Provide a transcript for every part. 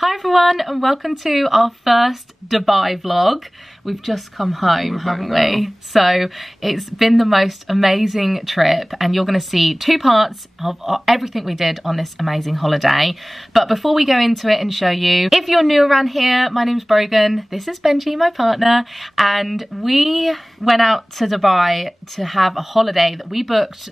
Hi everyone and welcome to our first Dubai vlog. We've just come home, haven't we? So it's been the most amazing trip and you're going to see two parts of everything we did on this amazing holiday. But before we go into it and show you, if you're new around here, my name's Brogan, this is Benji, my partner, and we went out to Dubai to have a holiday that we booked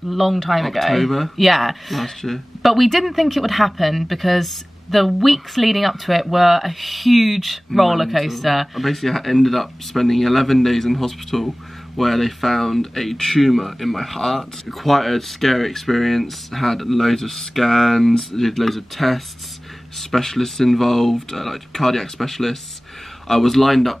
long time October, ago. October. Yeah. Last year. But we didn't think it would happen because the weeks leading up to it were a huge roller coaster. I basically ended up spending 11 days in hospital where they found a tumour in my heart. Quite a scary experience, had loads of scans, did loads of tests, specialists involved, uh, like cardiac specialists. I was lined up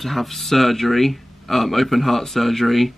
to have surgery, um, open heart surgery,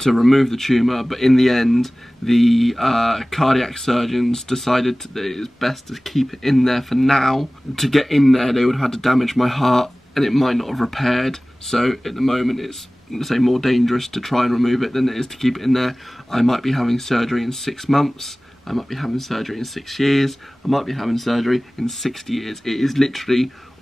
to remove the tumour, but in the end, the uh, cardiac surgeons decided that it is best to keep it in there for now. To get in there, they would have had to damage my heart, and it might not have repaired. So at the moment, it's say more dangerous to try and remove it than it is to keep it in there. I might be having surgery in six months. I might be having surgery in six years. I might be having surgery in 60 years. It is literally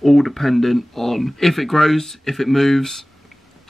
all dependent on if it grows, if it moves,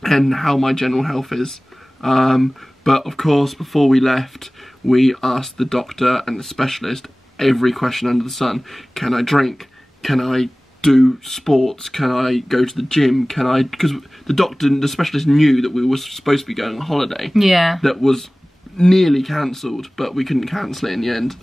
and how my general health is. Um, but of course, before we left, we asked the doctor and the specialist every question under the sun. Can I drink? Can I do sports? Can I go to the gym? Can I? Because the doctor, and the specialist knew that we were supposed to be going on holiday. Yeah. That was nearly cancelled, but we couldn't cancel it in the end.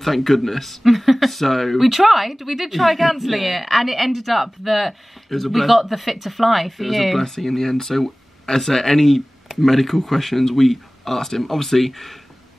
Thank goodness. so we tried. We did try cancelling yeah. it, and it ended up that we got the fit to fly for it you. It was a blessing in the end. So, as uh, any medical questions, we asked him. Obviously,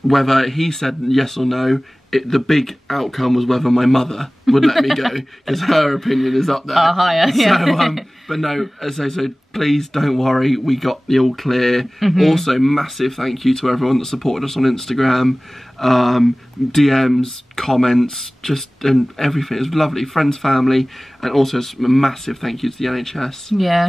whether he said yes or no, it, the big outcome was whether my mother would let me go because her opinion is up there. Uh, higher, yeah. So, um, but no, as I said, please don't worry. We got the all clear. Mm-hmm. Also, massive thank you to everyone that supported us on Instagram, um, DMs, comments, just um, everything. It was lovely. Friends, family, and also a massive thank you to the NHS. Yeah,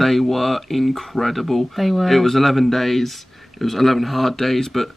they were incredible. They were. It was 11 days. It was 11 hard days, but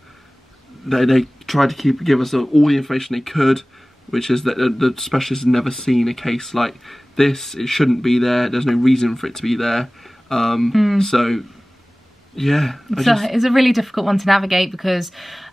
they they tried to keep give us all the information they could, which is that the, specialist has never seen a case like this. It shouldn't be there. There's no reason for it to be there. Um, mm. So yeah, it's, just... a, it's a really difficult one to navigate because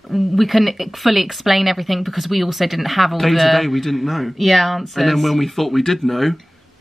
we couldn't fully explain everything because we also didn't have all day the day to day. We didn't know. Yeah, answers. And then when we thought we did know,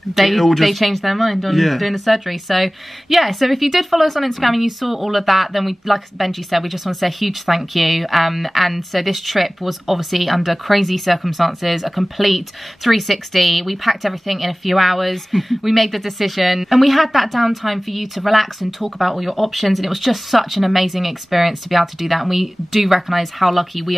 they just, they changed their mind on yeah. doing the surgery. So yeah, so if you did follow us on Instagram and you saw all of that, then we, like Benji said, we just want to say a huge thank you. Um, and so this trip was obviously under crazy circumstances, a complete 360. We packed everything in a few hours. we made the decision, and we had that downtime for you to relax and talk about all your options. And it was just such an amazing experience to be able to do that. And we do recognise how lucky we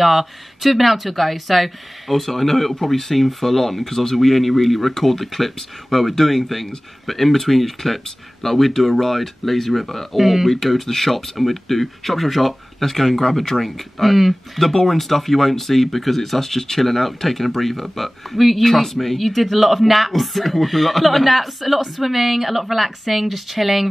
are to have been able to go. So also, I know it will probably seem full on because obviously we only really record the clips where where we're doing things, but in between each clips, like we'd do a ride, lazy river, or mm. we'd go to the shops and we'd do shop, shop, shop, let's go and grab a drink. Like, mm. The boring stuff you won't see because it's us just chilling out, taking a breather. But we, you, trust me, you did a lot of naps, a lot, of, a lot naps. naps. a lot of swimming, a lot of relaxing, just chilling,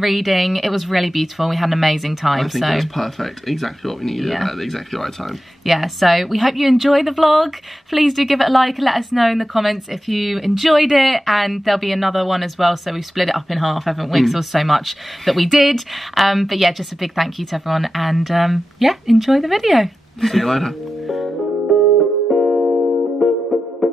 reading. It was really beautiful. We had an amazing time. I think so. it was perfect, exactly what we needed yeah. at the exactly right time. Yeah, so we hope you enjoy the vlog. Please do give it a like. Let us know in the comments if you enjoyed it, and there'll be another one as well. So we split it up in half, haven't we? Because mm. there was so much that we did. Um, but yeah, just a big thank you to everyone, and um, yeah, enjoy the video. See you later.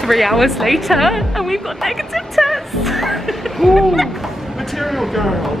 Three hours later, and we've got negative tests. Material girl.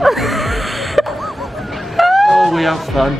oh, we have fun.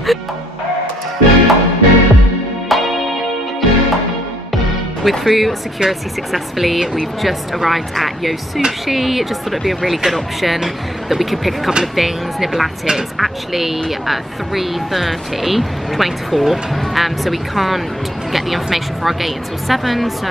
We're through security successfully. We've just arrived at Yo Sushi. Just thought it'd be a really good option that we could pick a couple of things, nibble at it. It's actually uh, 3.30, 20 to 4, um, so we can't get the information for our gate until 7, so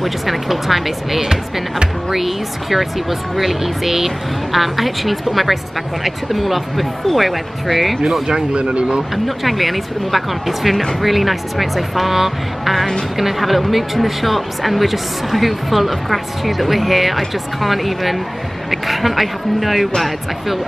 we're just going to kill time basically. It's been a breeze. Security was really easy. Um, I actually need to put my braces back on. I took them all off before I went through. You're not jangling anymore? I'm not jangling. I need to put them all back on. It's been a really nice experience so far, and we're going to have a little mooch in the shops and we're just so full of gratitude that we're here. I just can't even, I can't, I have no words. I feel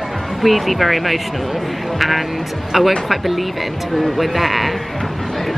weirdly very emotional and I won't quite believe it until we're there.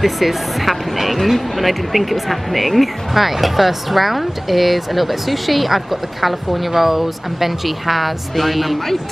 This is happening when I didn't think it was happening. Right, first round is a little bit sushi. I've got the California rolls and Benji has the Dynamite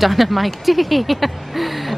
Dynamite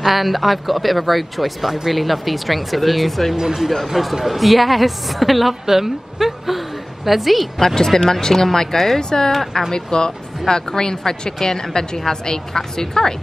and I've got a bit of a rogue choice, but I really love these drinks. Are if you... the same ones you get at post office? Yes, I love them. Let's eat. I've just been munching on my gyoza and we've got uh, Korean fried chicken and Benji has a katsu curry.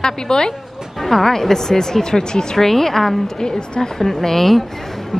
Happy boy? All right, this is Heathrow T3 and it is definitely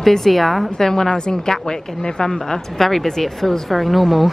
busier than when I was in Gatwick in November. It's very busy, it feels very normal.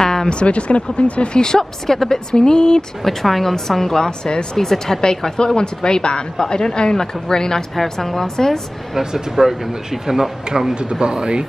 Um, so we're just going to pop into a few shops, to get the bits we need. We're trying on sunglasses. These are Ted Baker. I thought I wanted Ray-Ban, but I don't own like a really nice pair of sunglasses. And I said to Brogan that she cannot come to Dubai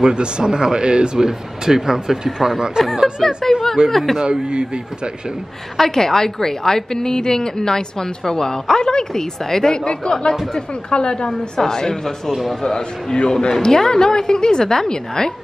with the sun how it is with £2.50 Primark sunglasses with no UV protection. Okay, I agree. I've been needing nice ones for a while. I like these though. They, have got like a them. different colour down the side. As soon as I saw them, I thought that's your name. Yeah, no, I think these are them, you know.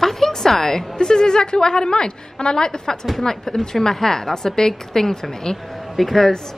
I think so. This is exactly what I had in mind. And I like the fact I can like put them through my hair. That's a big thing for me because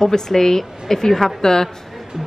obviously if you have the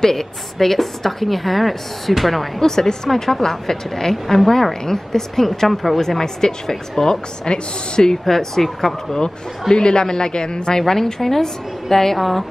bits, they get stuck in your hair. It's super annoying. Also, this is my travel outfit today. I'm wearing this pink jumper was in my Stitch Fix box and it's super, super comfortable. Lululemon leggings. My running trainers, they are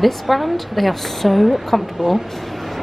this brand. They are so comfortable.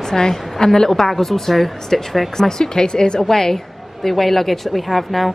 So, and the little bag was also Stitch Fix. My suitcase is away, the away luggage that we have now,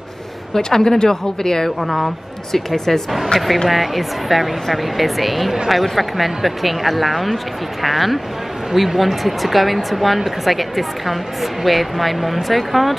which I'm gonna do a whole video on our suitcases. Everywhere is very, very busy. I would recommend booking a lounge if you can we wanted to go into one because I get discounts with my Monzo card,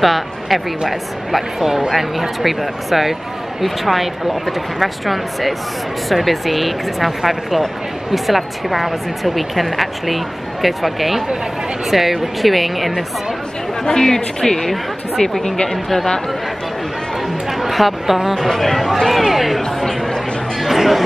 but everywhere's like full and you have to pre-book. So we've tried a lot of the different restaurants. It's so busy because it's now five o'clock. We still have two hours until we can actually go to our gate. So we're queuing in this huge queue to see if we can get into that pub bar.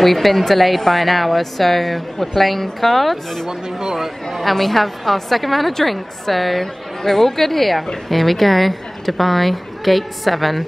We've been delayed by an hour, so we're playing cards. There's only one thing for it. And we have our second round of drinks, so we're all good here. Here we go, Dubai, gate seven,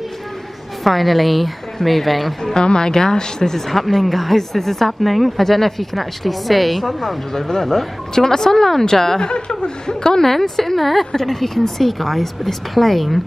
finally moving. Oh my gosh, this is happening, guys. This is happening. I don't know if you can actually oh, see. Sun lounger's over there, look. Do you want a sun lounger? Go on then, sit in there. I don't know if you can see, guys, but this plane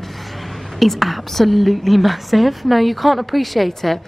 is absolutely massive. No, you can't appreciate it.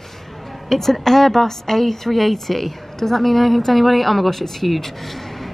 It's an Airbus A380. Does that mean anything to anybody? Oh my gosh, it's huge.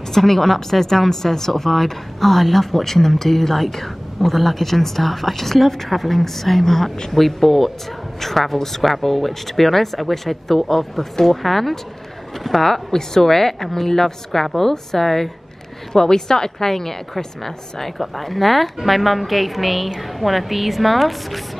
It's definitely got an upstairs, downstairs sort of vibe. Oh, I love watching them do like all the luggage and stuff. I just love traveling so much. We bought Travel Scrabble, which to be honest, I wish I'd thought of beforehand. But we saw it and we love Scrabble, so well we started playing it at Christmas so I got that in there my mum gave me one of these masks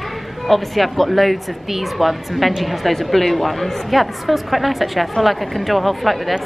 Obviously I've got loads of these ones and Benji has loads of blue ones. Yeah, this feels quite nice actually. I feel like I can do a whole flight with this.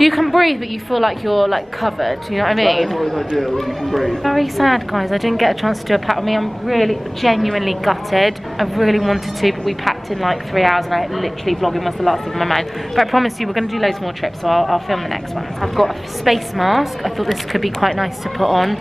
You can breathe, but you feel like you're like covered. You know what I mean? That's always ideal you can breathe. Very sad, guys. I didn't get a chance to do a pack with me. I'm really genuinely gutted. I really wanted to, but we packed in like three hours, and I literally vlogging was the last thing on my mind. But I promise you, we're going to do loads more trips, so I'll, I'll film the next one. I've got a space mask. I thought this could be quite nice to put on.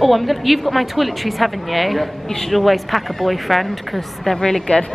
Oh, I'm gonna. You've got my toiletries, haven't you? Yeah. You should always pack a boyfriend because they're really good.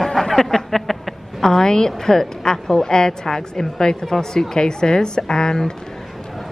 I put Apple AirTags in both of our suitcases, and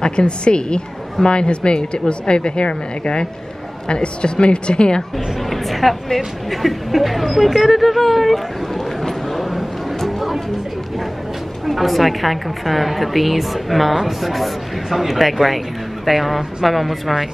I can see mine has moved. It was over here a minute ago, and it's just moved to here. It's happening. We're to Dubai. Also, I can confirm that these masks, they're great. They are. My mum was right.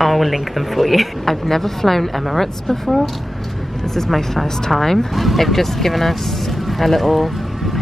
I will link them for you. I've never flown Emirates before. This is my first time. They've just given us a little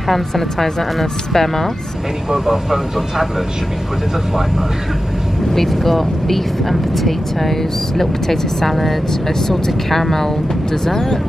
hand sanitizer and a spare mask. Any mobile phones or tablets should be put into flight mode. We've got beef and potatoes, little potato salad, a salted caramel dessert,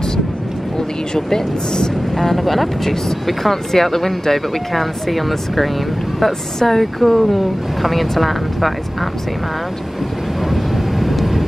all the usual bits, and I've got an apple juice. We can't see out the window, but we can see on the screen. That's so cool. Coming into land, that is absolutely mad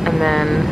and then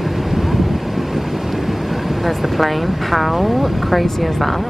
there's the plane. How crazy is that?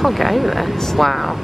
Can't get over this. Wow.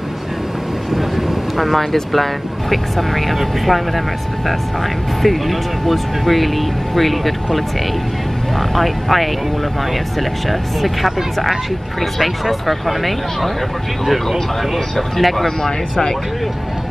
My mind is blown. Quick summary of flying with Emirates for the first time. Food was really, really good quality. I, I ate all of mine, it was delicious. The cabins are actually pretty spacious for economy. Legroom wise, like,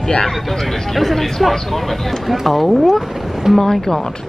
yeah. It was a nice flight. Oh my god.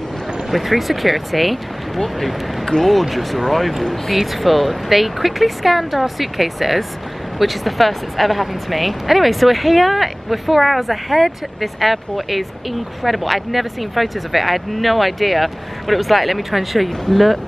We're through security. What a gorgeous arrival. Beautiful. They quickly scanned our suitcases which is the first that's ever happened to me. Anyway, so we're here, we're four hours ahead. This airport is incredible. I'd never seen photos of it. I had no idea what it was like. Let me try and show you. Look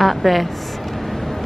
at this.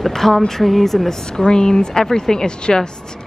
The palm trees and the screens, everything is just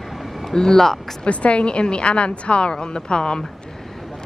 luxe. We're staying in the Anantara on the palm.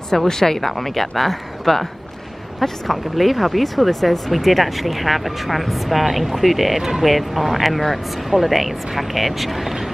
So we'll show you that when we get there. But I just can't believe how beautiful this is. We did actually have a transfer included with our Emirates holidays package,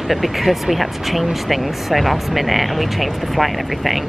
but because we had to change things so last minute and we changed the flight and everything,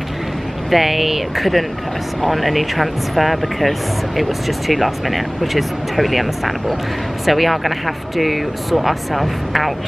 they couldn't put us on a new transfer because it was just too last minute, which is totally understandable. So we are gonna have to sort ourselves out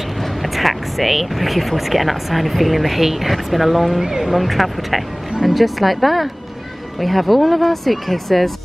a taxi. Looking forward to getting outside and feeling the heat. It's been a long, long travel day. And just like that, we have all of our suitcases.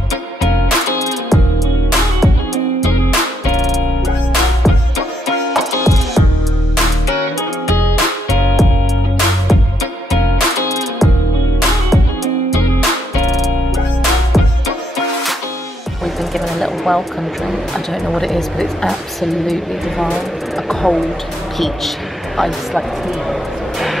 We've been given a little welcome drink. I don't know what it is, but it's absolutely divine. A cold peach ice like tea.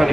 Oh,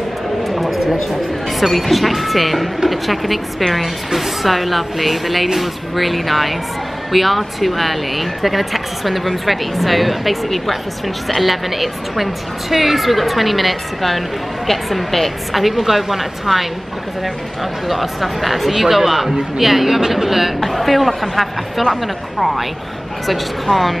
it's delicious. So we've checked in. The check-in experience was so lovely. The lady was really nice. We are too early. They're gonna text us when the room's ready. So basically breakfast finishes at 11, it's 22, so we've got 20 minutes to go and get some bits. I think we'll go one at a time because I don't, we've got our stuff there. So you go up. Yeah, you have a little look. I feel like I'm having, I feel like I'm gonna cry because I just can't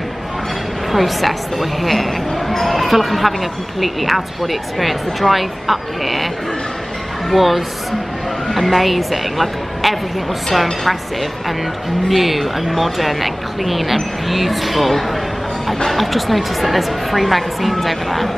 process that we're here. I feel like I'm having a completely out of body experience. The drive up here was amazing. Like everything was so impressive and new and modern and clean and beautiful. I, have just noticed that there's free magazines over there.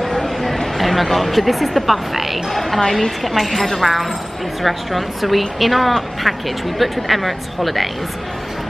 Oh my god. So this is the buffet and I need to get my head around these restaurants. So we, in our package, we booked with Emirates Holidays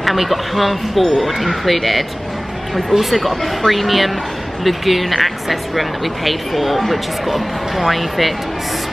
and we got half board included We've also got a premium lagoon access room that we paid for, which has got a private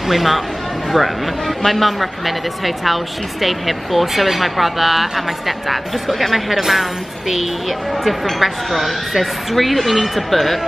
swim up room. My mum recommended this hotel. She stayed here before, so has my brother and my stepdad. I've just got to get my head around the different restaurants. There's three that we need to book.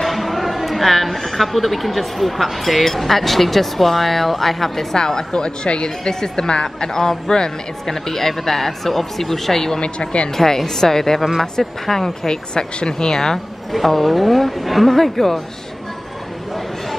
Um, a couple that we can just walk up to. Actually, just while I have this out, I thought I'd show you that this is the map and our room is going to be over there. So obviously we'll show you when we check in. Okay, so they have a massive pancake section here. Oh my gosh.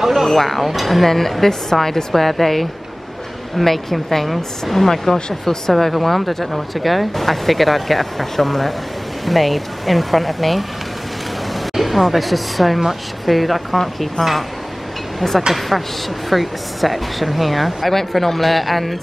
Wow. And then this side is where they are making things. Oh my gosh, I feel so overwhelmed. I don't know where to go. I figured I'd get a fresh omelette made in front of me. Oh, there's just so much food. I can't keep up. There's like a fresh fruit section here. I went for an omelette and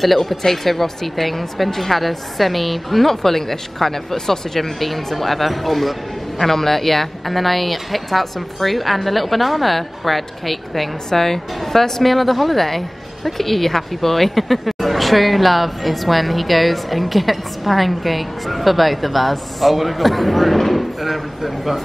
the little potato rosti things. Benji had a semi, not full English kind of, sausage and beans and whatever. Omelette. An omelette, yeah. And then I picked out some fruit and a little banana bread cake thing. So, first meal of the holiday. Look at you, you happy boy. True love is when he goes and gets pancakes for both of us. I would have got fruit and everything, but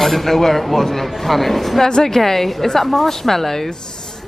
I didn't know where it was and I panicked. That's okay. Is that marshmallows?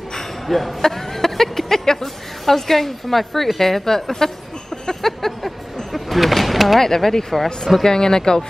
Yeah. okay, I was, I was going for my fruit here, but... yeah. Alright, they're ready for us. We're going in a golf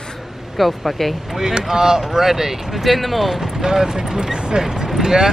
golf buggy. We are ready. We're doing them all. That's a good set. Yeah.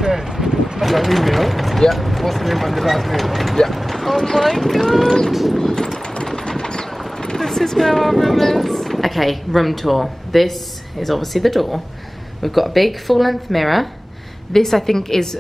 Your email. Yeah. What's the name and the last name? Yeah. Oh my god. This is where our room is. Okay, room tour. This is obviously the door. We've got a big full-length mirror. This I think is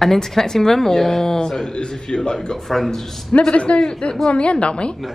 an interconnecting room or Yeah. So as if you like we've got friends just No, but there's no with we're on the end, aren't we? No.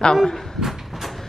Oh. Uh,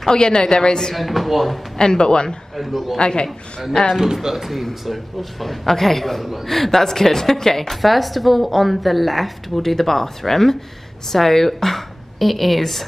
Oh yeah, no, there is End but one. end but one. End but one. Okay. And next Um, 13, so that's fine. Okay. Better than mine. That's good. Okay. First of all, on the left, we'll do the bathroom. So it is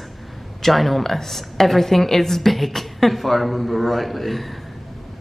ginormous. Everything is big. if I remember rightly,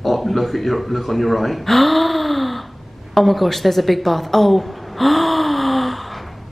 oh, look at your look on your right. oh my gosh, there's a big bath. Oh.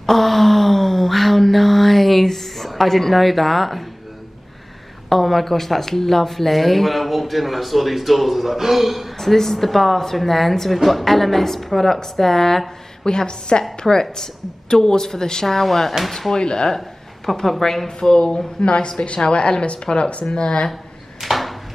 Oh, how nice. I didn't know that. Oh my gosh, that's lovely. when I walked in and I saw these doors, I was like, So this is the bathroom then. So we've got Elemis products there. We have separate doors for the shower and toilet. Proper rainfall, nice big shower. Elemis products in there.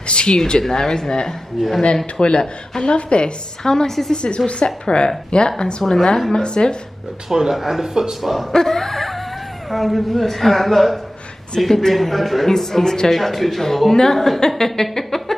It's huge in there, isn't it? Yeah. And then toilet. I love this. How nice is this? It's all separate. Yeah, and it's all in there. Massive. a toilet and a foot spa. How good is this? And look, you a can be in the bit- bedroom he's- and we he's can chat to joking. each other No.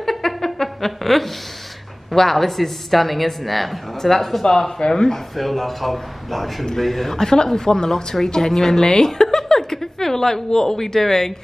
wow, this is stunning, isn't it? So that's the bathroom. I feel like I'm, that I shouldn't be here. I feel like we've won the lottery, genuinely. like, I feel like, what are we doing?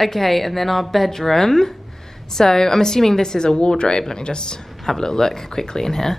Okay, and then our bedroom. So I'm assuming this is a wardrobe. Let me just have a little look quickly in here.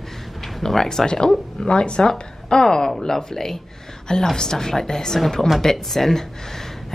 Not very excited. Oh, lights up. Oh, lovely. I love stuff like this. I'm gonna put all my bits in.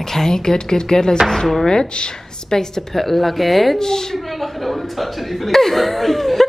Okay, good, good, good. Loads of storage. Space to put luggage. Walking around like I don't want to touch anything except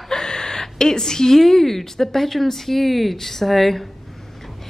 It's huge. The bedroom's huge. So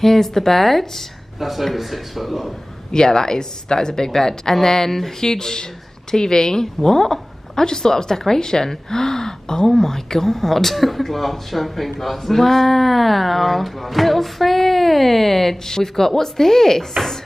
here's the bed. That's over six foot long. Yeah, that is that is a big bed. And then huge TV. What? I just thought that was decoration. Oh my god. Glass, champagne glasses. Wow. Glasses. Little fridge. We've got what's this?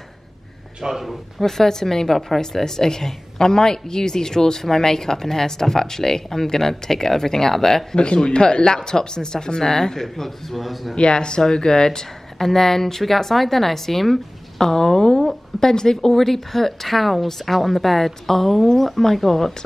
Chargeable. Refer to minibar price list. Okay. I might use these drawers for my makeup and hair stuff actually. I'm gonna take everything out of there. We That's can put laptops and stuff on there. Plugs well? Yeah, so good. And then should we go outside then I assume? Oh, Benj, they've already put towels out on the bed. Oh my god.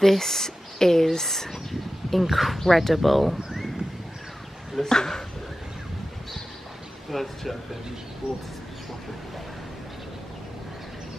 This is incredible. Listen. Birds chirping,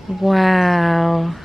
Wow.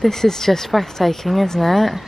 This is just breathtaking, isn't it?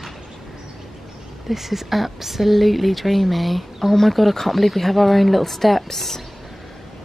This is absolutely dreamy. Oh my god, I can't believe we have our own little steps.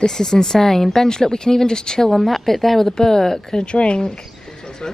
This is insane. Bench, look, we can even just chill on that bit there with a book and a drink.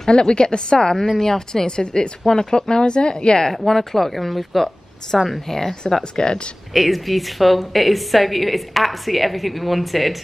And look, we get the sun in the afternoon. So it's one o'clock now, is it? Yeah, one o'clock, and we've got sun here, so that's good. It is beautiful. It is so beautiful. It's absolutely everything we wanted.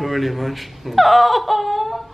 I really emotional. oh,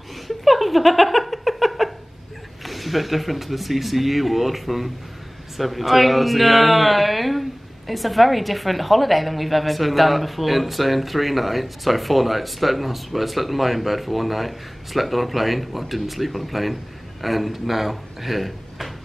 It's a bit different to the CCU ward from 72 I hours ago. isn't it? know. It's a very different holiday than we've ever So done before. In, so in three nights, sorry, four nights, slept in hospital, slept in my own bed for one night, slept on a plane, well, didn't sleep on a plane, and now here.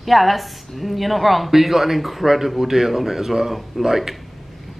yeah, that's you're not wrong. We got an incredible deal on it as well. Like,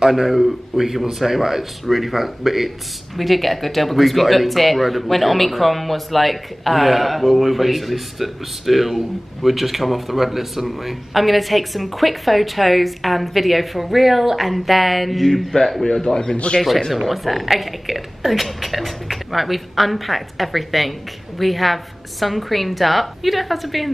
I know we keep on saying about it's really fan, but it's We did get a good deal We because we, got an booked it when deal on it. Omicron was like. Uh, yeah. Well, we basically st- still we'd just come off the red list, didn't we? I'm gonna take some quick photos and video for real, and then You bet we are diving We'll go straight straight in the water. Okay, good. Okay, good. good. Right, we've unpacked everything. We have sun creamed up. You don't have to be in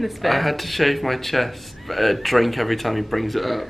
this bit. I had to shave my chest, uh, drink every time he brings it up,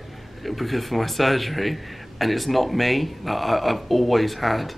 because for my surgery, and it's not me. Like, I, I've always had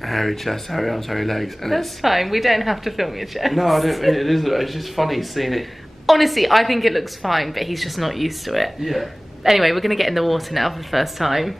a hairy chest, hairy arms, hairy legs, and That's it's fine. We don't have to film your chest. no, I don't. It is. It's just funny seeing it. Honestly, I think it looks fine, but he's just not used to it. Yeah. Anyway, we're gonna get in the water now for the first time.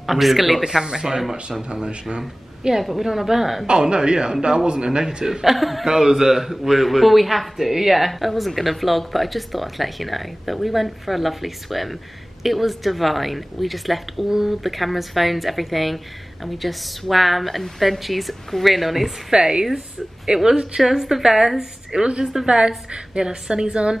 I'm just We've gonna leave the camera so here. much suntan lotion on. Yeah, but we don't want to burn. Oh no, yeah, that wasn't a negative. that was a. We're, we're, Well, we have to, yeah. I wasn't going to vlog, but I just thought I'd let you know that we went for a lovely swim. It was divine. We just left all the cameras, phones, everything, and we just swam. And Benji's grin on his face. It was just the best. It was just the best. We had our sunnies on.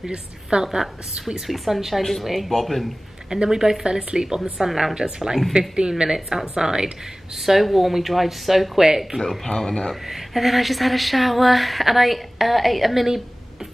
We just felt that sweet, sweet sunshine, didn't we? bobbing. And then we both fell asleep on the sun loungers for like 15 minutes outside. So warm, we dried so quick. Little power nap. And then I just had a shower and I uh, ate a mini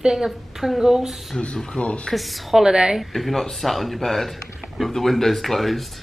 thing of Pringles Because of course, because holiday. if you're not sat on your bed with the windows closed,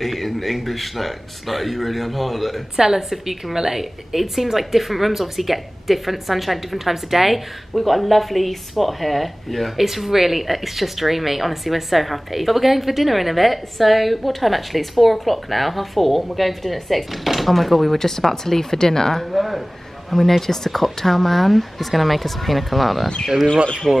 eating English snacks, like are you really on holiday? Tell us if you can relate. It seems like different rooms obviously get different sunshine different times of day. We've got a lovely spot here. Yeah. It's really, uh, it's just dreamy. Honestly, we're so happy. But we're going for dinner in a bit. So what time actually? It's four o'clock now, half four. We're going for dinner at six. Oh my God, we were just about to leave for dinner and we noticed a cocktail man. He's gonna make us a pina colada. It'd be much more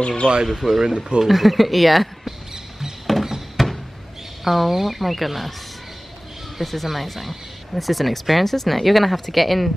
of a vibe if we were in the pool. yeah. Oh my goodness. This is amazing. This is an experience, isn't it? You're going to have to get in.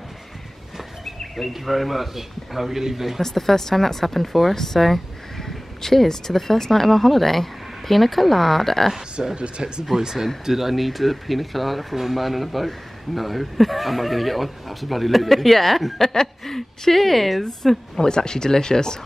Thank you very much. Have a good evening. That's the first time that's happened for us, so cheers to the first night of our holiday. Pina colada. So I just texted the boys saying, did I need a pina colada from a man in a boat? No. Am I going to get one? Absolutely. yeah. cheers. Oh, it's actually delicious.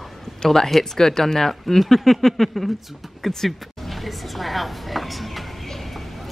Oh, that hit's good, done now. good soup. This is my outfit.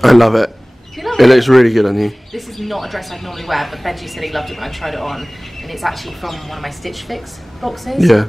I love it. You love it? It looks really good on you. This is not a dress I'd normally wear, but Benji said he loved it when I tried it on. And it's actually from one of my Stitch Fix boxes. Yeah.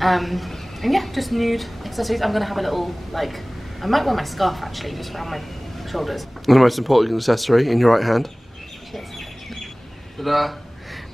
Um, and yeah, just nude accessories. I'm going to have a little, like, I might wear my scarf actually, just around my shoulders. And the most important accessory in your right hand.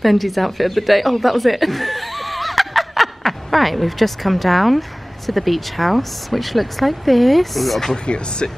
Benji's outfit of the day. Oh, that was it. right, we've just come down to the beach house, which looks like this. We've got a booking at six.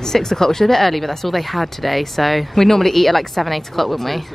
Six o'clock, which is a bit early, but that's all they had today. So we normally eat at like seven, eight o'clock, wouldn't we?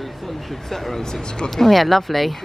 Oh yeah, lovely.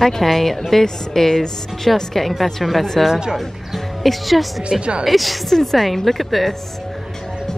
Okay, this is just getting better and better. It's just, it's, it's just insane. Look at this.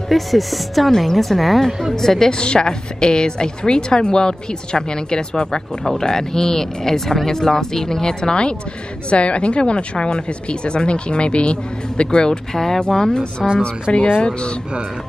This is stunning, isn't it? So this chef is a three-time world pizza champion and Guinness World Record holder and he is having his last evening here tonight. So I think I want to try one of his pizzas. I'm thinking maybe the grilled pear one sounds nice. pretty good.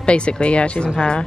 Basically, yeah, cheese and pear.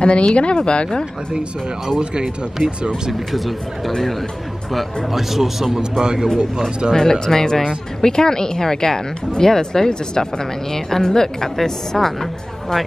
And then are you going to have a burger? I think so. I was going to have pizza obviously because of Danilo but I saw someone's burger walk past earlier. It looked amazing. Was... We can't eat here again. Yeah, there's loads of stuff on the menu. And look at this sun. Like,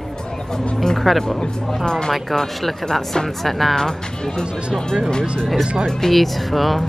incredible. Oh my gosh, look at that sunset now. It's not real, is it? It's, it's like beautiful.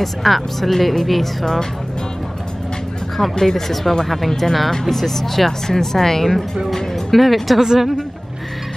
It's absolutely beautiful. I can't believe this is where we're having dinner. This is just insane. No, it doesn't.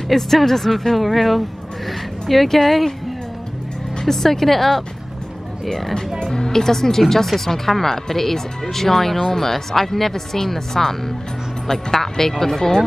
It still doesn't feel real. You okay? Yeah. Just soaking it up. Yeah. It doesn't do justice on camera, but it is ginormous. I've never seen the sun like that big oh, before.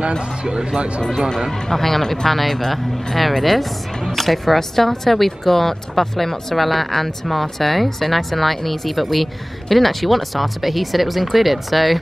Oh, hang on, let me pan over. There it is. So for our starter, we've got buffalo mozzarella and tomato. So nice and light and easy, but we, we didn't actually want a starter, but he said it was included, so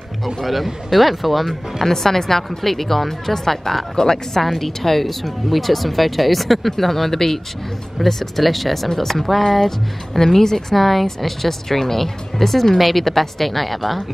we went for one. And the sun is now completely gone, just like that. Got like sandy toes. We took some photos on the beach. Well, this looks delicious. And we've got some bread, and the music's nice, and it's just dreamy. This is maybe the best date night ever.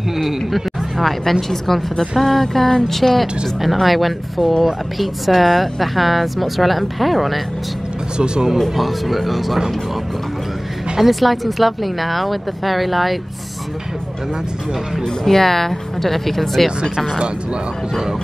Alright, Benji's gone for the burger and chips, and I went for a pizza that has mozzarella and pear on it. I saw someone walk past with it, and I was like, oh, I've got, I've got, it. And this lighting's lovely now with the fairy lights. Oh, look at Atlantis really Yeah, I don't know if you can see and it on the camera. starting to light up as well.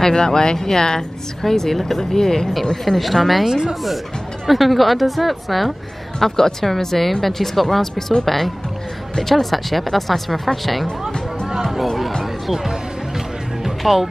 Over that way, yeah, it's crazy. Look at the view. We finished our mains. We've got our desserts now. I've got a tiramisu, Benji's got raspberry sorbet. A bit jealous actually, but that's nice and refreshing. Oh yeah. Oh.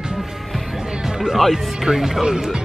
Ice cream colours it.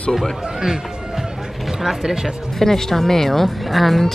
Sorbet. Mm. that's delicious. Finished our meal and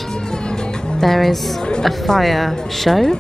there is a fire show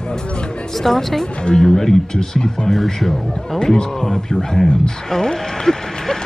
starting. Are you ready to see fire show? Oh. Please clap your hands. Oh.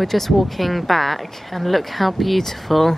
We're just walking back and look how beautiful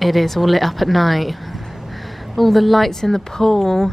it is all lit up at night. All the lights in the pool.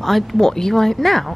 I what you want now?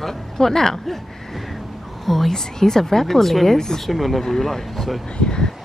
Huh? What now? Yeah. Oh, he's he's a rebel. Swim, he is. We can swim whenever we like. So.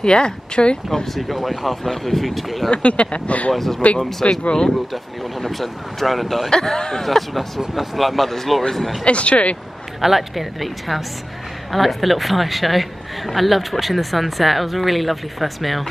Yeah, true. Obviously, you got to wait half an hour for the feet to go down. yeah. Otherwise, as my big, mum says, you will definitely 100% drown and die. that's, that's, that's, like mother's law, isn't it? It's true. I liked being at the beach house. I liked yeah. the little fire show. I loved watching the sunset. It was a really lovely first meal.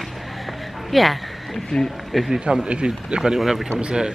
Yeah. If you if you come if you if anyone ever comes here,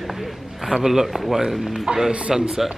have a look when the sunset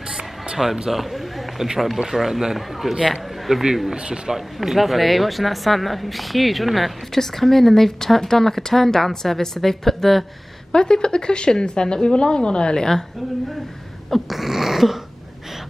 times are and try and book around then because yeah. the view is just like it was lovely watching that sun. That was huge, wasn't it? They've just come in and they've done like a turn down service. So they've put the where have they put the cushions then that we were lying on earlier? Oh, Don't know.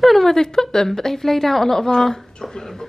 I don't know where they've put them, but they've laid out a lot of our. Chocolate and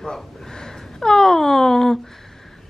Oh,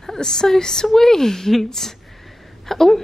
that's so sweet. Oh,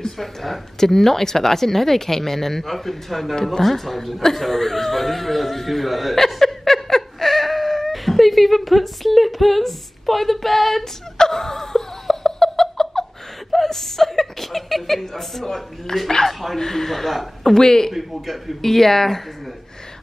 did not expect that. I didn't know they came in and. I've been turned down lots that. of times in hotel rooms, but I didn't realise it was going to be like this. They've even put slippers by the bed. That's so cute. I, I, think, I We people get people. yeah.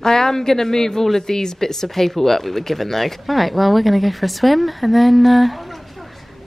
I am going to move all of these bits of paperwork we were given though. Right, well we're going to go for a swim and then, uh,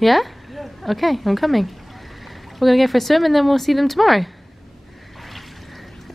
yeah? Okay, I'm coming. We're going to go for a swim and then we'll see them tomorrow.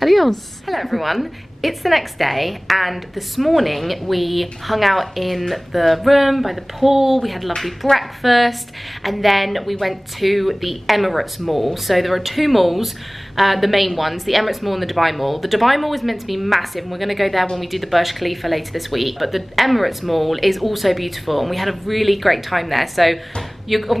Adios. Hello everyone. It's the next day and this morning we hung out in the room by the pool, we had a lovely breakfast and then we went to the Emirates Mall. So there are two malls, uh, the main ones, the Emirates Mall and the Dubai Mall. The Dubai Mall is meant to be massive and we're gonna go there when we do the Burj Khalifa later this week. But the Emirates Mall is also beautiful and we had a really great time there. So you, I'm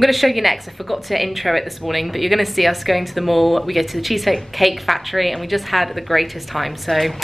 going to show you next. I forgot to intro it this morning, but you're going to see us going to the mall. We go to the Cheesecake Factory and we just had the greatest time. So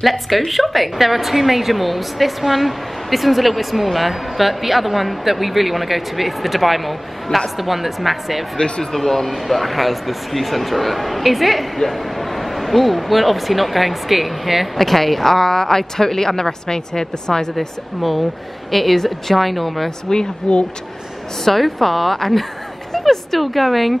let's go shopping. There are two major malls. This one, this one's a little bit smaller, but the other one that we really want to go to is the Dubai Mall. That's the one that's massive. This is the one that has the ski centre in it. Is it? Yeah. Oh, we're obviously not going skiing here. Okay, uh, I totally underestimated the size of this mall. It is ginormous. We have walked so far and we're still going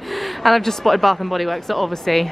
and I've just spotted Bath and Body Works so obviously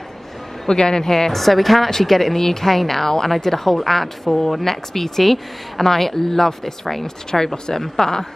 we're going in here so we can actually get it in the UK now and I did a whole ad for Next Beauty and I love this range the cherry blossom but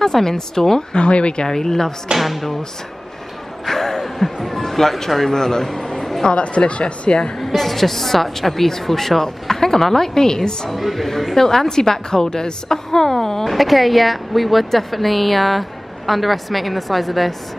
as I'm in store oh here we go he loves candles black cherry merlot Oh, that's delicious, yeah. This is just such a beautiful shop. Hang on, I like these. Little anti-back holders. Oh. Okay, yeah, we were definitely uh, underestimating the size of this.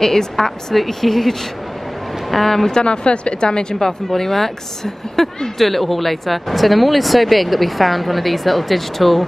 It is absolutely huge. Um, we've done our first bit of damage in Bath and Body Works. Do a little haul later. So the mall is so big that we found one of these little digital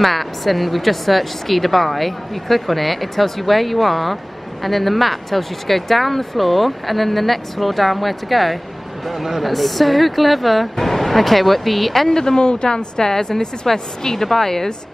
maps and we've just searched Ski Dubai. You click on it, it tells you where you are and then the map tells you to go down the floor and then the next floor down where to go. That's so clever. Okay, we're at the end of the mall downstairs and this is where Ski Dubai is.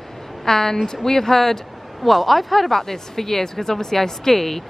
And we have heard well, I've heard about this for years because obviously I ski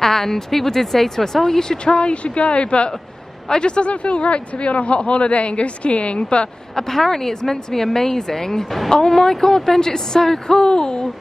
and people did say to us, oh, you should try, you should go, but it just doesn't feel right to be on a hot holiday and go skiing, but apparently it's meant to be amazing. Oh my God, Benji, it's so cool.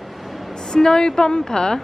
Snow bumper.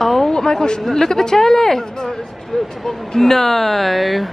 Oh my gosh, oh, look at the chairlift. No, no.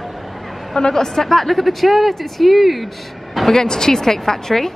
And I've got to step back, look at the chairlift, it's huge. We're going to Cheesecake Factory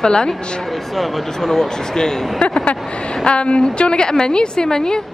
for lunch. I serve, I just want to watch the skiing. um, do you want to get a menu? See a menu?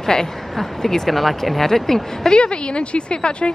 Okay, I think he's going to like it in here. I don't think. Have you ever eaten in Cheesecake Factory?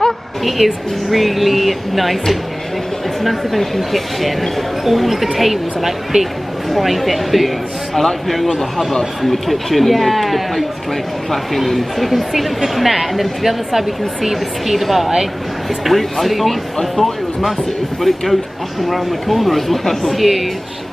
Oh. It is really nice in here. They've got this massive open kitchen. All of the tables are like big private booths. I like hearing all the hubbub from the kitchen yeah. and the, the plates clack, clacking. And so we can see them cooking there, and then to the other side we can see the ski Dubai. It's absolutely I thought, I thought it was massive, but it goes up and around the corner as well. It's huge.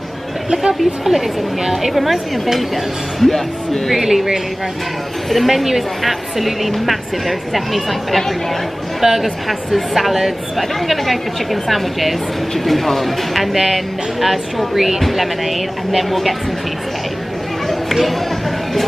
Look how beautiful it is in here. It reminds me of Vegas. Yes. Yeah. Really, really reminds me. But the menu is absolutely massive. There is definitely something for everyone. Burgers, pastas, salads. But I think we're going to go for chicken sandwiches. Chicken parm. And then uh, strawberry lemonade. And then we'll get some cheesecake.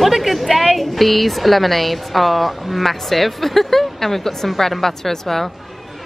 What a good day. These lemonades are massive. and we've got some bread and butter as well.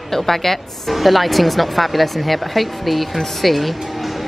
Little baguettes. The lighting's not fabulous in here, but hopefully you can see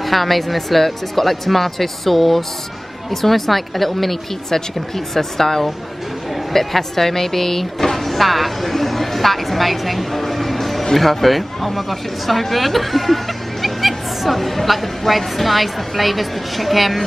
how amazing this looks. It's got like tomato sauce. It's almost like a little mini pizza, chicken pizza style. A bit of pesto maybe. That, that is amazing. You happy? Oh my gosh, it's so good. it's so, like the bread's nice, the flavours, the chicken.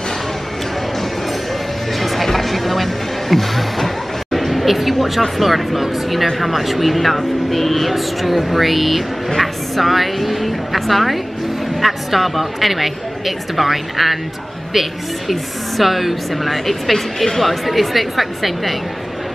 Cheesecake Factory for the win. if you watch our Florida vlogs, you know how much we love the strawberry acai, acai? At Starbucks. Anyway, it's divine and this is so similar. It's basically, it's, well, it's, it's, it's like the same thing.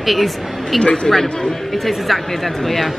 It is incredible. It tastes exactly identical, yeah.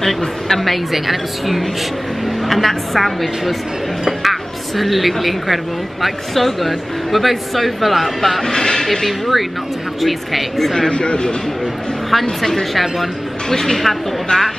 And it was amazing and it was huge. And that sandwich was absolutely incredible. Like so good. We're both so full up, but it'd be rude not to have cheesecake. So 100% could have shared one. Wish we had thought of that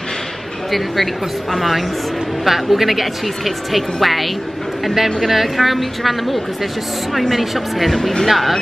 didn't really cross our minds. But we're gonna get a cheesecake to take away and then we're gonna carry on mooching around the mall because there's just so many shops here that we love.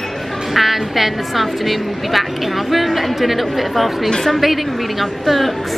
And then this afternoon we'll be back in our room and doing a little bit of afternoon sunbathing and reading our books.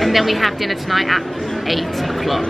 And then we have dinner tonight at eight o'clock.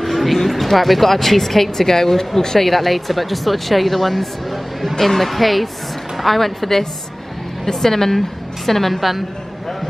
Right, we've got our cheesecake to go. We'll, we'll show you that later, but just thought I'd show you the ones in the case. I went for this, the cinnamon cinnamon bun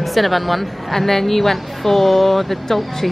cinnamon one. And then you went for the Dolce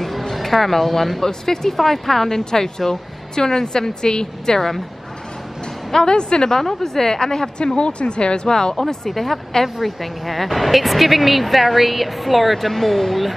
caramel one. It was £55 in total, 270 dirham. Oh, there's Cinnabon opposite. And they have Tim Hortons here as well. Honestly, they have everything here. It's giving me very Florida Mall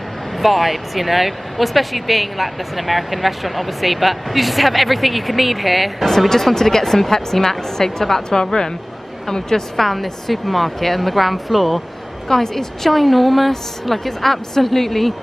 vibes, you know? Well, especially being like, that's an American restaurant, obviously, but you just have everything you can need here. So we just wanted to get some Pepsi Max to take to back to our room. And we've just found this supermarket on the ground floor. Guys, it's ginormous. Like, it's absolutely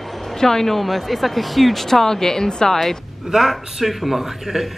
ginormous. It's like a huge Target inside. That supermarket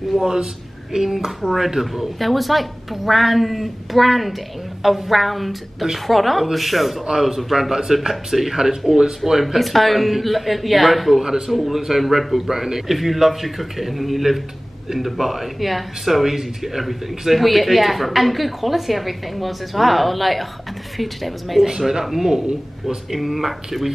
was incredible. There was like brand branding around the, the product. All the shelves, the aisles of brand like so Pepsi had its all its own Pepsi its own, branding. Yeah. Red Bull had its all its own Red Bull branding. If you loved your cooking and you lived in Dubai. Yeah. So easy to get everything because they have we, the yeah. and good quality everything was as well. Yeah. Like oh, and the food today was amazing. Also, that mall was immaculate. We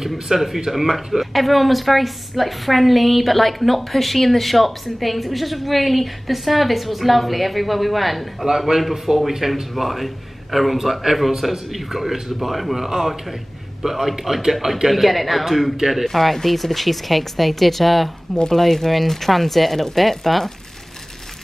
can sell a few to immaculate. Everyone was very like friendly, but like not pushy in the shops and things. It was just really the service was lovely mm. everywhere we went. Like when before we came to Dubai, everyone's like everyone says you've got to go to Dubai, and we're like, oh okay. But I, I get I get you it. get it now. I do get it. All right, these are the cheesecakes. They did uh, wobble over in transit a little bit, but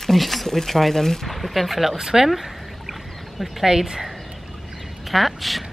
we just thought we'd try them. We've been for a little swim. We've played catch.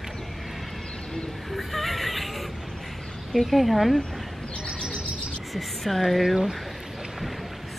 You okay, hon? This is so,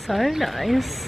so nice.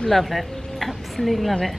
Love it. Absolutely love it.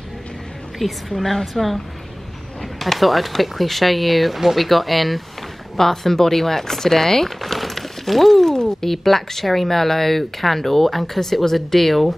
Peaceful now as well. I thought I'd quickly show you what we got in Bath and Body Works today. Woo! The Black Cherry Merlot candle, and because it was a deal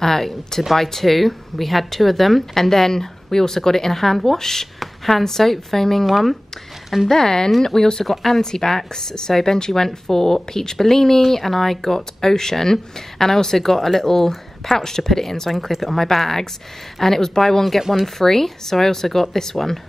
uh, to buy two, we had two of them. And then we also got it in a hand wash, hand soap, foaming one. And then we also got anti-backs. So Benji went for Peach Bellini and I got Ocean. And I also got a little pouch to put it in so I can clip it on my bags. And it was buy one, get one free. So I also got this one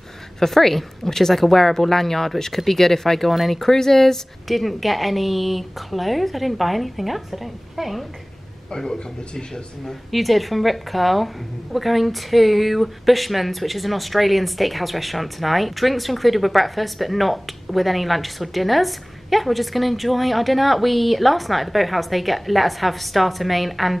for free, which is like a wearable lanyard, which could be good if I go on any cruises. Didn't get any clothes. I didn't buy anything else, I don't think. I got a couple of t-shirts in there. You did from Rip Curl. Mm -hmm. We're going to Bushman's, which is an Australian steakhouse restaurant tonight. Drinks are included with breakfast, but not with any lunches or dinners. Yeah, we're just gonna enjoy our dinner. We last night at the boathouse they get let us have starter, main, and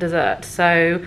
dessert. So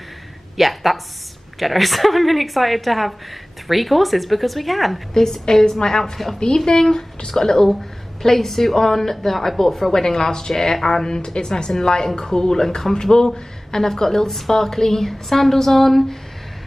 yeah, that's generous. I'm really excited to have three courses because we can. This is my outfit of the evening. Just got a little play suit on that I bought for a wedding last year and it's nice and light and cool and comfortable. And I've got little sparkly sandals on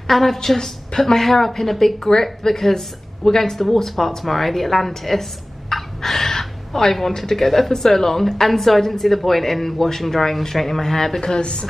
and I've just put my hair up in a big grip because we're going to the water park tomorrow, the Atlantis. I've wanted to go there for so long and so I didn't see the point in washing, drying straightening my hair because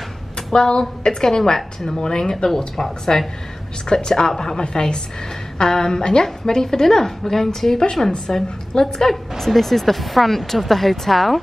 well it's getting wet in the morning at the water park so just clipped it up out my face. Um, and yeah, ready for dinner. We're going to Bushman's, so let's go. So this is the front of the hotel,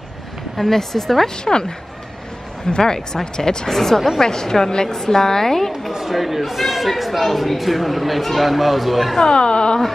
and this is the restaurant. I'm very excited. This is what the restaurant looks like. Australia is 6,289 miles away. Oh,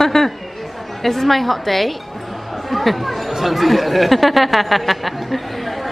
this is my hot date. Time to get here.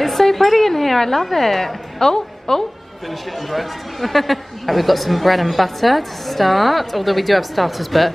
it's so pretty in here, I love it. Oh, oh, finish getting dressed. we've got some bread and butter to start, although we do have starters, but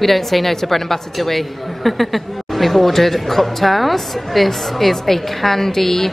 we don't say no to bread and butter, do we? we've ordered cocktails. This is a candy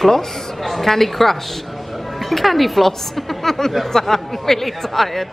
floss, candy crush, candy floss. I'm really tired.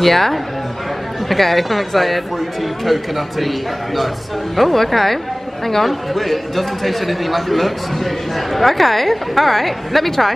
Yeah? Okay, I'm excited. Fruity, coconutty, nice. Oh, okay. Hang on. It's weird. It doesn't taste anything like it looks. Okay. All right. Let me try.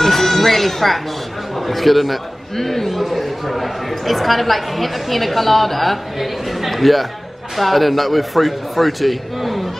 It's really fresh. It's good, isn't it? Mm. It's kind of like a hint of pina colada. Yeah. But and then like with fruit, fruity. Mm.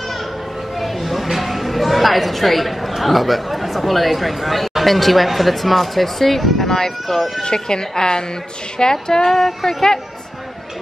That is a treat. Love it. That's a holiday drink, right? Benji went for the tomato soup, and I've got chicken and cheddar croquettes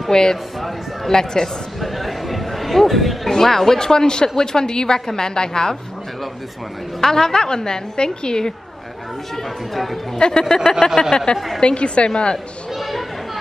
with lettuce. Ooh. Wow, which one should, which one do you recommend I have? I love this one. I'll have that one then. Thank you. I, I wish if I can take it home. Thank you so much.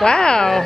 Wow.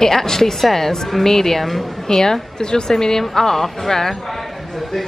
It actually says medium here. Does yours say medium? Oh, rare.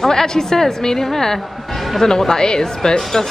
Oh, it actually says medium rare. I don't know what that is, but it does.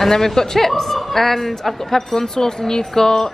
And then we've got chips. And I've got peppercorn sauce and you've got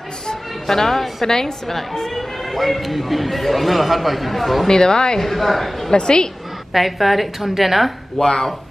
bearnaise? Bearnaise? Bearnaise. Wagyu beef. I've never had Wagyu before. Neither I. Let's eat. Babe, verdict on dinner. Wow.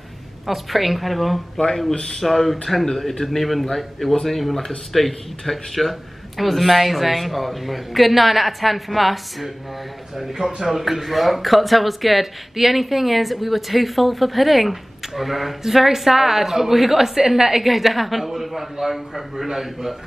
That was pretty incredible. Like it was so tender that it didn't even like, it wasn't even like a steaky texture. It was, amazing. So, oh, it was amazing. Good 9 out of 10 from us. Good, nine out of ten. The cocktail was good as well. Cocktail was good. The only thing is we were too full for pudding. Oh no. It's very sad, I- I but we got to sit and let it go down. I would have had lime creme brulee, but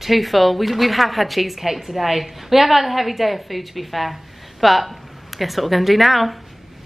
Too full. We, we have had cheesecake today. We have had a heavy day of food to be fair. But guess what we're going to do now?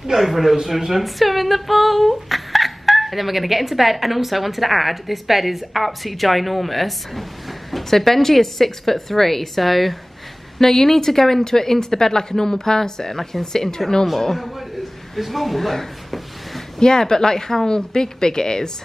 go for a little swim swim. swim in the pool. and then we're gonna get into bed. And also I wanted to add, this bed is absolutely ginormous. So Benji is six foot three, so no, you need to go into it into the bed like a normal person. I can sit into it normal. You know what it is? It's normal length. Yeah, but like how big big it is.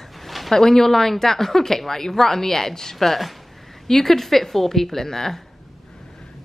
Like when you're lying down okay, right, you're right on the edge, but you could fit four people in there.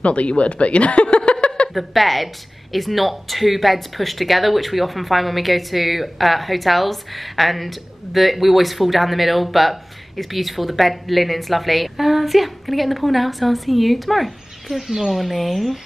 Not that you would, but you know. the bed is not two beds pushed together, which we often find when we go to uh, hotels, and the, we always fall down the middle, but it's beautiful. The bed linen's lovely. Uh, so yeah, I'm gonna get in the pool now, so I'll see you tomorrow. Good morning.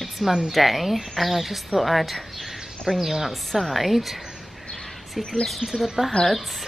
It's Monday, and I just thought I'd bring you outside so you can listen to the birds.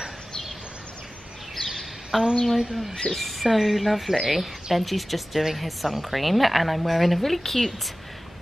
Oh my gosh, it's so lovely. Benji's just doing his sun cream and I'm wearing a really cute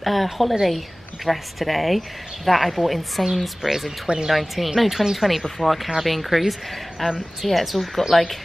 uh, holiday dress today that I bought in Sainsbury's in 2019. No, 2020 before our Caribbean cruise. Um, so yeah, it's all got like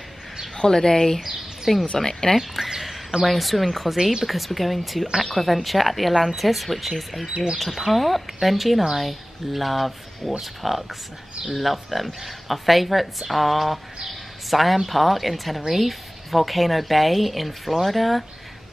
holiday things on it, you know? I'm wearing a swimming cozy because we're going to Aquaventure at the Atlantis, which is a water park. Benji and I love water parks, love them. Our favourites are Siam Park in Tenerife, Volcano Bay in Florida,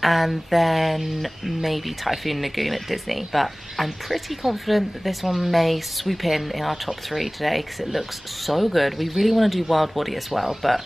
and then maybe Typhoon Lagoon at Disney. But I'm pretty confident that this one may swoop in in our top three today because it looks so good. We really want to do Wild Wadi as well, but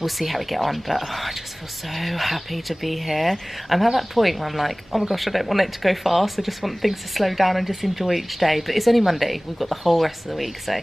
we'll see how we get on. But oh, I just feel so happy to be here. I'm at that point where I'm like, oh my gosh, I don't want it to go fast. I just want things to slow down and just enjoy each day. But it's only Monday. We've got the whole rest of the week. So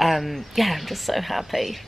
um, yeah, I'm just so happy.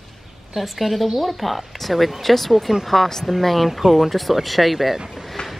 Let's go to the water park. So we're just walking past the main pool and just thought I'd show you it.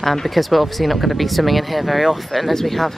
Um, because we're obviously not going to be swimming in here very often as we have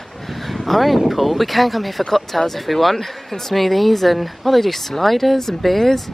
our own pool. We can come here for cocktails if we want and smoothies and well they do sliders and beers.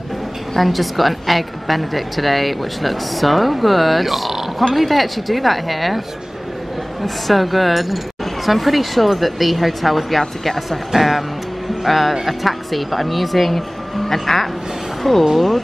And just got an egg benedict today which looks so good. I can't believe they actually do that here. It's so good. So I'm pretty sure that the hotel would be able to get us a, um, uh, a taxi but I'm using an app called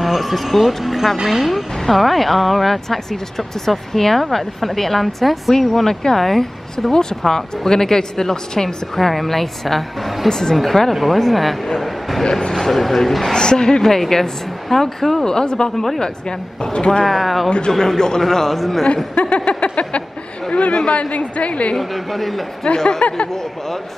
uh, what's this called? Careem. All right, our uh, taxi just dropped us off here, right at the front of the Atlantis. We want to go to the water park. We're going to go to the Lost Chambers Aquarium later. This is incredible, isn't it? Yeah, so Vegas. So Vegas. How cool. Oh, it's a Bath and Body Works again. Wow. Good job we haven't got one of ours, isn't it? we would have been buying things daily. Got no money left to go out and do water parks.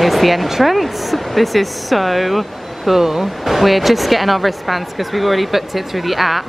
Here's the entrance. This is so cool. We're just getting our wristbands because we've already booked it through the app.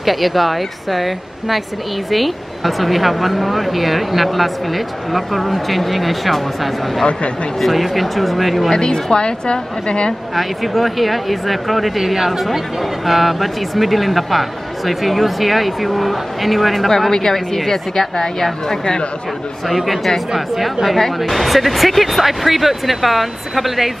Get your guide, so nice and easy. Also, we have one more here in Atlas Village, locker room changing and showers as well. there. Okay, thank you. So you can choose where you want to these use. quieter over here? Uh, if you go here, is a crowded area also, uh, but it's middle in the park. So if you use here, if you anywhere in the Wherever park, we go, it's easier yes. to get there, yeah. Okay. That's what it is. So you can choose Okay. first, yeah. where you wanna Okay. So the tickets that I pre-booked in advance a couple of days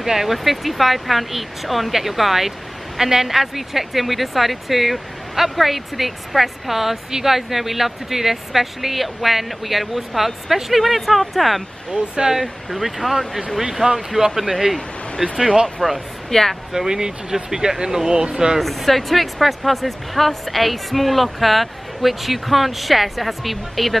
ago were £55 each on Get Your Guide. And then as we checked in, we decided to upgrade to the Express Pass. You guys know we love to do this, especially when we go to water parks, especially when it's half term. Also, So, because we can't just we can't queue up in the heat. It's too hot for us. yeah. So we need to just be getting in the water. So two express passes plus a small locker which you can't share so it has to be either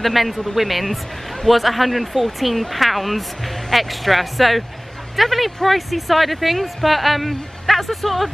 the men's or the women's was 114 pounds extra so definitely pricey side of things but um that's the sort of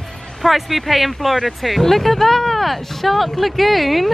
price we pay in Florida too look at that Shark Lagoon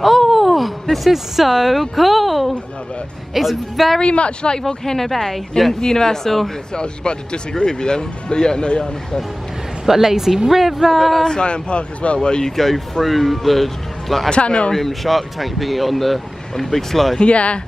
oh this is so cool I love it. it's I- very much like Volcano Bay Yes, in Universal Yeah, I, was I was just about to disagree with you then, but yeah, no, yeah, I understand. got Lazy But River that's Siam Park as well, where you go through the like Tunnel. aquarium shark tank thingy on the on the big slide. Yeah.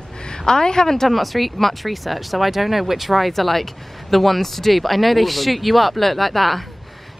I haven't done much re much research, so I don't know which rides are like the ones to do. But I know they shoot you up. Look like that.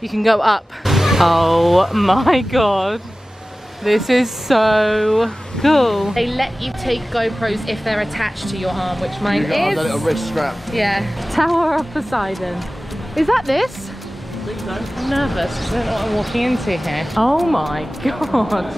You can go up. Oh my god. This is so cool. They let you take GoPros if they're attached to your arm, which mine you is. a little wrist strap. Yeah. Tower of Poseidon. Is that this? So. I'm nervous I don't know what I'm walking into here. Oh my god.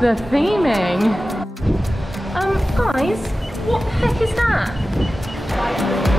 The theming. Um, guys, what the heck is that?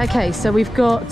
Okay, so we've got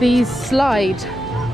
these slide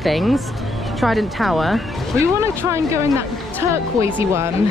things, Trident Tower. We want to try and go in that turquoisey one.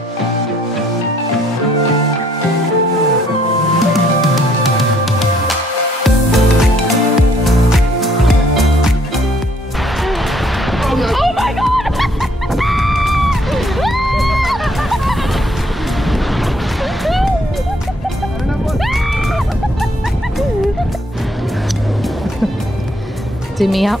Me up.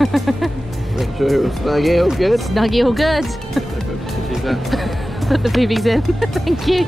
Make sure it was snuggy all good. Snuggy all good. Put the boobies in. Thank you.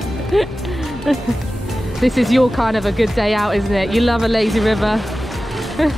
this is your kind of a good day out, isn't it? You love a lazy river. the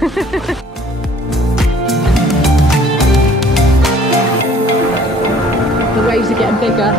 waves are getting bigger.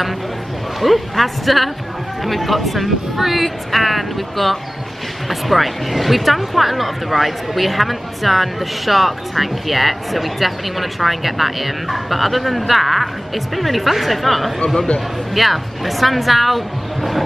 some ooh, pasta, and we've got some fruit, and we've got a Sprite. We've done quite a lot of the rides, but we haven't done the Shark Tank yet, so we definitely want to try and get that in. But other than that, it's been really fun so far. I've loved it. Yeah, the sun's out.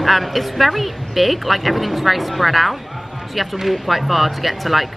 Um, it's very big, like everything's very spread out, so you have to walk quite far to get to like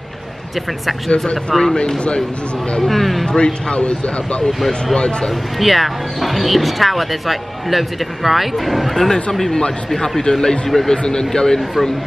different sections There's of like the park. three main zones, isn't there? With Mm. three towers that have that most ride zone. Yeah, in each tower there's like loads of different rides. I don't know, some people might just be happy doing lazy rivers and then going from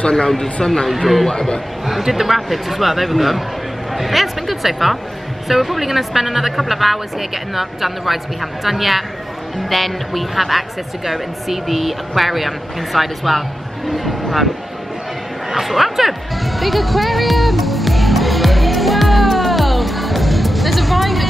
Sun Lounge to Sun Lounge Mm. or whatever. We did the rapids as well, they were good. Yeah, it's been good so far. So we're probably going to spend another couple of hours here getting the, done the rides that we haven't done yet. And then we have access to go and see the aquarium inside as well. Um, that's what we're up to. Big aquarium!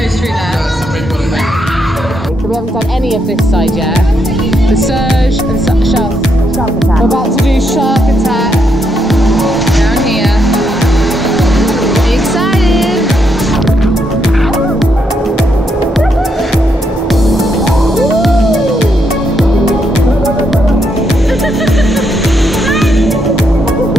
Goes through there. So we haven't done any of this side yet. The surge and shark, shark attack. We're about to do shark attack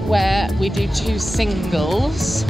where we do two singles,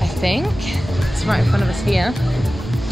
I think. It's right in front of us here.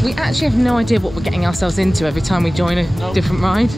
We actually have no idea what we're getting ourselves into every time we join a different ride.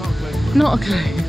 Not a clue.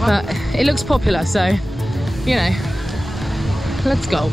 But it looks popular, so, you know, let's go.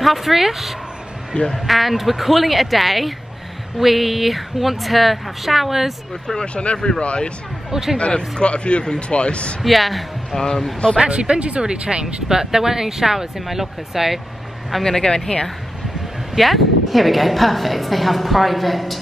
Half three-ish? Yeah. And we're calling it a day. We want to have showers. We've pretty much done every ride. All changed and rooms. quite a few of them twice. Yeah. Um, Oh, but so- actually Benji's already changed, but there weren't any showers in my locker, so I'm gonna go in here. Yeah? Here we go, perfect. They have private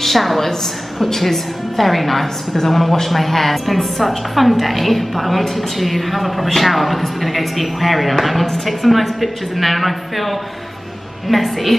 showers, which is very nice because I want to wash my hair. It's been such a fun day, but I wanted to have a proper shower because we're gonna go to the aquarium and I want to take some nice pictures in there and I feel messy.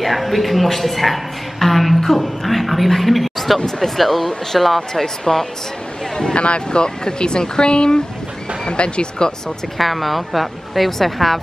Yeah, we can wash this hair. Um, cool, all right, I'll be back in a minute. Stopped at this little gelato spot and I've got cookies and cream and Benji's got salted caramel but they also have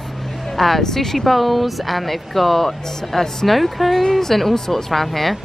uh, sushi bowls and they've got uh, snow cones and all sorts around here.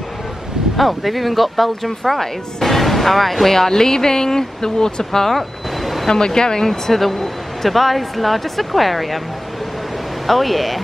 Oh, they've even got Belgian fries. All right, we are leaving the water park and we're going to the Dubai's largest aquarium. Oh yeah.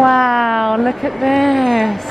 Wow, look at this.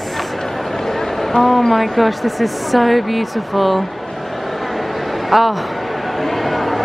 Oh my gosh, this is so beautiful. Oh,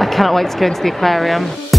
I cannot wait to go into the aquarium.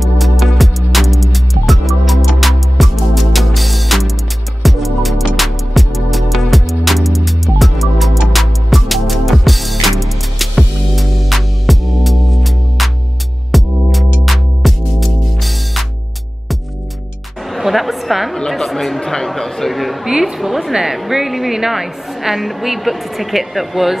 Fun. I love Just that main tank, that was so good. Beautiful, wasn't it? Really, really nice. And we booked a ticket that was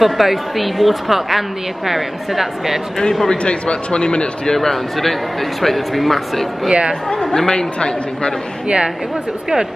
for both the water park and the aquarium, so that's good. It only probably takes about 20 minutes to go around, so don't expect it to be massive. But Yeah. The main tank is incredible. Yeah, it was, it was good.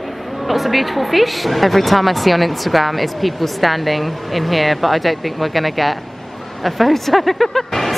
Lots of beautiful fish. Every time I see on Instagram is people standing in here, but I don't think we're gonna get a photo.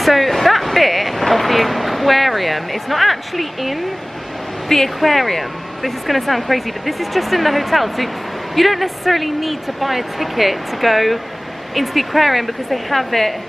so that bit of the aquarium is not actually in the aquarium. This is gonna sound crazy, but this is just in the hotel. So you don't necessarily need to buy a ticket to go into the aquarium because they have it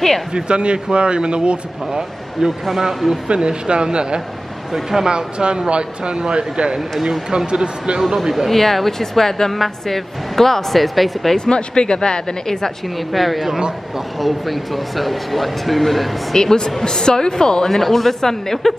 here. If you've done the aquarium in the water park, you'll come out, you'll finish down there. So come out, turn right, turn right again, and you'll come to this little lobby. Yeah, which is where the massive glass is, basically. It's much bigger there than it is actually in the We aquarium. got the whole thing to ourselves for like two minutes. It was so full, and then all of a sudden it was.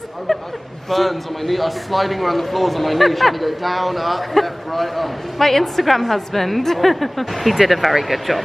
Burns on my knee. I was sliding around the floors on my knees, trying to go down, up, left, right, up. My Instagram husband. he did a very good job.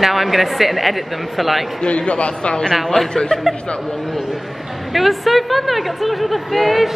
Now I'm gonna sit and edit them for like. Yeah, you've got about a thousand An hour. photos from just that one wall. It was so fun though. I got to watch all the fish.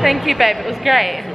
Thank you, babe. It was great.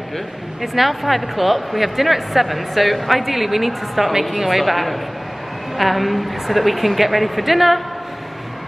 It's now five o'clock. We have dinner at seven, so ideally we need to start making our way back um, so that we can get ready for dinner.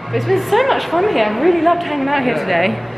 But it's been so much fun here. I've really loved hanging out here today.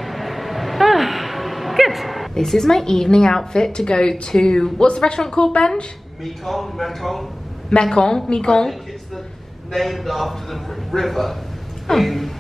Ah, good. This is my evening outfit to go to. What's the restaurant called, Benj? Mekong, Mekong. Mekong. I Mekong. think it's the, named after the river in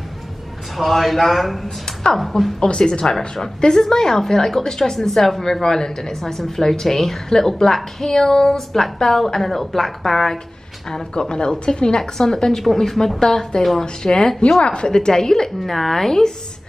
Thailand. Oh, well, obviously it's a Thai restaurant. This is my outfit. I got this dress in the sale from River Island and it's nice and floaty. Little black heels, black belt and a little black bag. And I've got my little Tiffany necklace on that Benji bought me for my birthday last year. Your outfit of the day, you look nice.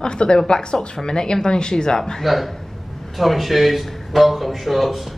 I thought they were black socks for a minute. You haven't done your shoes up. No. Tommy shoes, welcome shorts,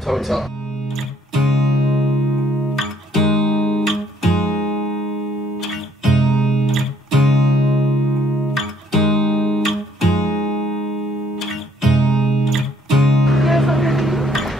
Tommy top.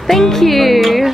Thank you.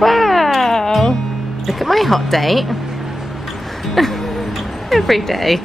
Wow. Look at my hot date. Every day.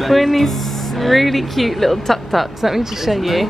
We're in these really cute little tuk-tuks. Let me just show you.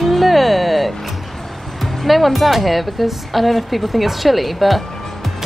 Look. No one's out here because I don't know if people think it's chilly, but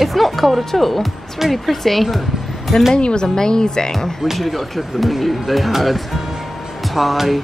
it's not cold at all. It's really pretty. The menu was amazing. We should have got a clip of the menu. They had Thai,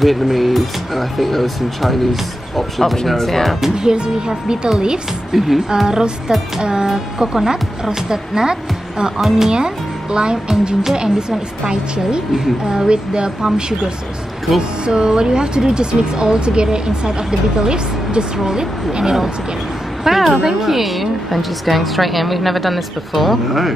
Vietnamese, and I think there was some Chinese options, in there as yeah. well. Here we have betel leaves, uh, roasted uh, coconut, roasted nut, uh, onion, lime and ginger, and this one is Thai chili uh, with the palm sugar sauce. Cool. So what you have to do, is just mix all together inside of the betel leaves, just roll it and it all together. Wow, you thank you. Benji's going straight in. We've never done this before. No,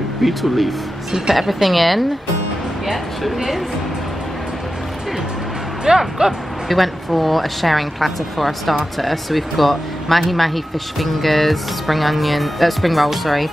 betel leaf. So you put everything in. Yeah, it is. Yeah, good. We went for a sharing platter for our starter. So we've got mahi mahi fish fingers, spring onion, uh, spring roll, sorry,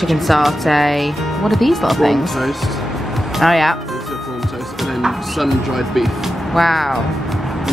chicken satay. What are these little Prawn things? toast. Oh yeah. It's a prawn toast, and then sun-dried beef. Wow.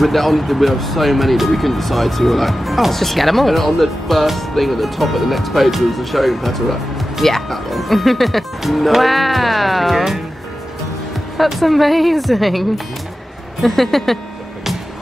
With the, on, we have so many that we couldn't decide, so we were like, oh, Let's just get them all. And on the first thing at the top of the next page was the sharing platter. We're Yeah. that one. no. Wow. That's amazing.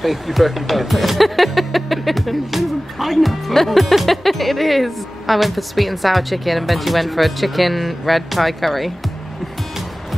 Thank you very much. it is. I went for sweet and sour chicken and Benji went for a chicken red Thai curry.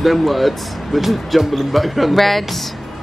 Them words, we're just jumbling back around. Red,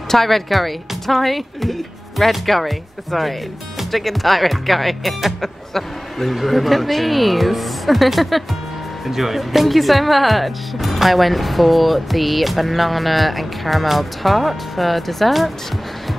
Thai red curry. Thai red curry. Sorry. Chicken Thai red curry. Thank you very Look at these. Enjoy. Thank you so much. I went for the banana and caramel tart for dessert.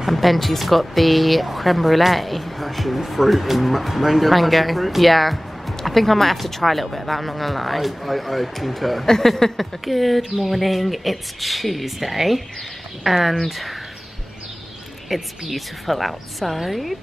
And Benji's got the creme brulee. Passion fruit and ma- mango. Mango. fruit. Yeah. I think I might have to try a little bit of that, I'm not gonna lie. I, I concur. Good morning, it's Tuesday and it's beautiful outside.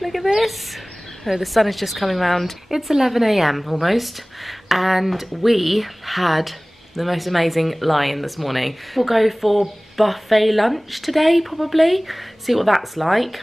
Look at this. Oh, the sun is just coming round. It's 11 a.m. almost and we had the most amazing lie-in this morning. We'll go for buffet lunch today probably, see what that's like.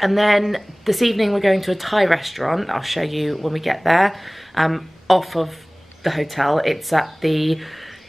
And then this evening we're going to a Thai restaurant. I'll show you when we get there. Um, off of the hotel. It's at the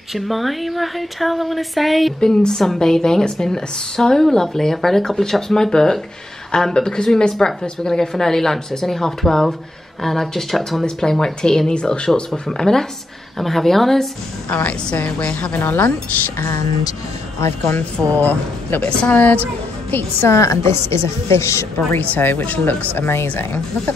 Jumeirah Hotel, I want to say. Been sunbathing. It's been so lovely. I've read a couple of chapters of my book. Um, but because we missed breakfast, we're going to go for an early lunch. So it's only half 12. And I've just chucked on this plain white tea and these little shorts were from M&S and my Havianas. All right, so we're having our lunch and I've gone for a little bit of salad, pizza, and this is a fish burrito, which looks amazing. Look at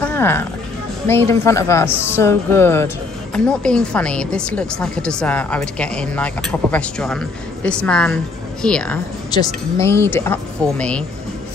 that. Made in front of us, so good. I'm not being funny, this looks like a dessert I would get in like a proper restaurant. This man here just made it up for me,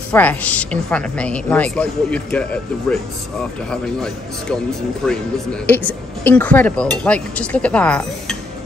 fresh in front of me. Like, it's like what you'd get at the Ritz after having like scones and cream, doesn't it? it's incredible. Like, just look at that.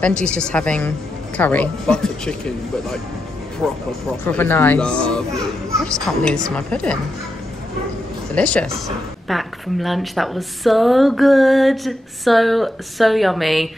Benji's just having curry. Like butter chicken, but like proper, proper. Proper It's nice. Lovely. I just can't believe this is my pudding. Delicious. Back from lunch, that was so good. So, so yummy.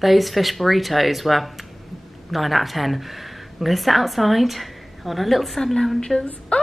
Those fish burritos were 9 out of 10. I'm gonna sit outside on our little sun loungers. Oh!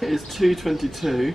It is 2.22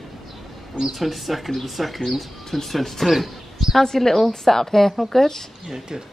on the 22nd of the 2nd, 2022. How's your little setup here? All good? Yeah, good.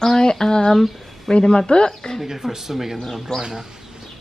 I am reading my book. I'm gonna go for a swimming and then I'm dry now.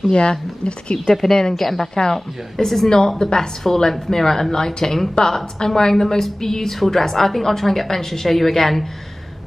Yeah, you have to keep dipping in and getting back out. Yeah. This is not the best full length mirror and lighting, but I'm wearing the most beautiful dress. I think I'll try and get Ben to show you again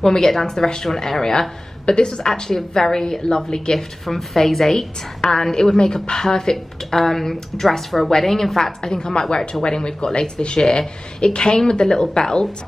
when we get down to the restaurant area. But this was actually a very lovely gift from Phase 8 and it would make a perfect um, dress for a wedding. In fact, I think I might wear it to a wedding we've got later this year. It came with the little belt.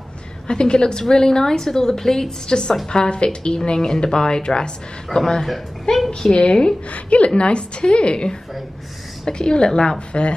I think it looks really nice with all the pleats. Just like perfect evening in Dubai dress. Got my. it. Thank you. You look nice too. Thanks. Look at your little outfit.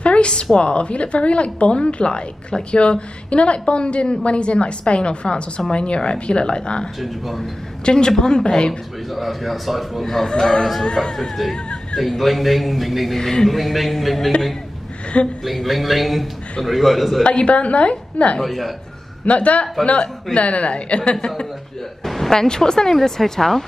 Very suave. You look very like Bond-like. Like you're, you know, like Bond in when he's in like Spain or France or somewhere in Europe. You look like that. Ginger Bond. Ginger Bond, babe. But he's not allowed to get outside for one and a half an hour unless we're about 50. Ding, ding, ding, ding, ding, ding, ding, ding, ding, ding, ding, ding. Bling, bling, bling. Doesn't really work, does it? Are you burnt though? No. Not yet. Not that. But No. No. No. No. Time left yet. Benj. What's the name of this hotel?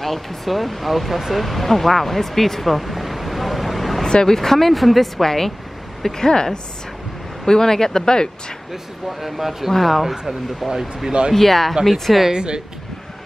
Alcazar? Alcazar? Oh wow, it's beautiful. So we've come in from this way because we want to get the boat. This is what I imagine Wow. a hotel in Dubai to be like. Yeah, like me a too. Classic,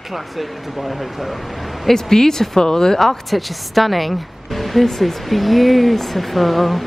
classic Dubai hotel. It's beautiful. The architecture is stunning. This is beautiful.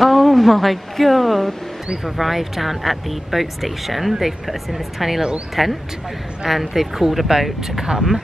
Oh my god. We've arrived down at the boat station. They've put us in this tiny little tent and they've called a boat to come.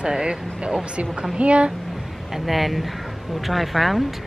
So it obviously will come here and then we'll drive round.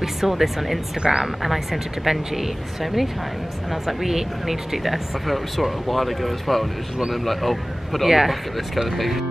We saw this on Instagram and I sent it to Benji so many times and I was like, we need to do this. I feel like we saw it a while ago as well, and it was just one of them like, oh, put it Yeah. on the bucket list kind of thing.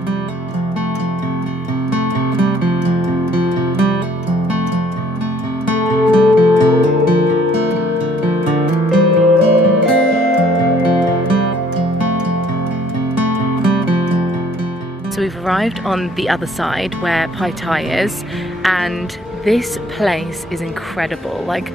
Arrived on the other side where Pai is and this place is incredible. Like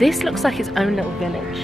this looks like its own little village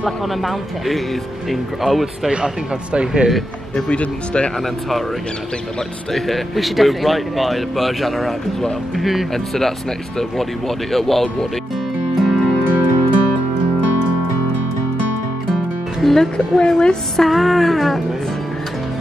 like on a mountain. It is incredible. I would stay, I think I'd stay here. If we didn't stay at Anantara again, I think I'd like to stay here. We should definitely We're right by the Burj Al Arab as well. Mm -hmm. And so that's next to Wadi Wadi, uh, Wild Wadi. Look at where we're sat.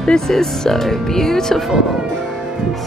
This is so beautiful.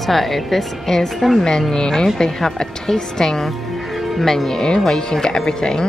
So this is the menu. They have a tasting menu where you can get everything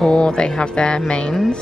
or they have their mains.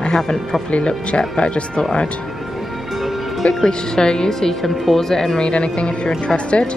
I haven't properly looked yet but I just thought I'd quickly show you so you can pause it and read anything if you're interested.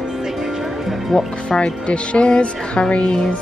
Wok fried dishes, curries,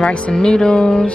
rice and noodles,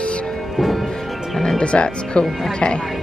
and then desserts. Cool, okay.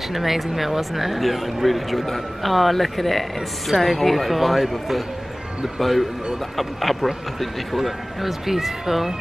Such an amazing meal, wasn't it? Yeah, I really enjoyed that. Oh, look at it. It's Just so the whole, beautiful. Like, vibe of the, the boat and all that abra, I think they call it. It was beautiful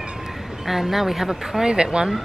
and now we have a private one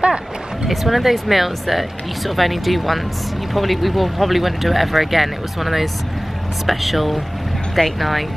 back. It's one of those meals that you sort of only do once. You probably, we will probably wouldn't do it ever again. It was one of those special date night,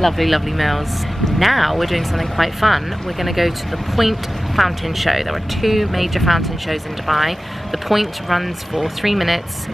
lovely, lovely meals. Now we're doing something quite fun. We're gonna go to the Pointe Fountain Show. There are two major fountain shows in Dubai. The Pointe runs for three minutes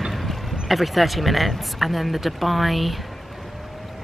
every 30 minutes and then the Dubai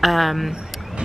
um,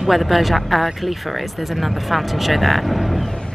where the Burj uh, Khalifa is, there's another fountain show there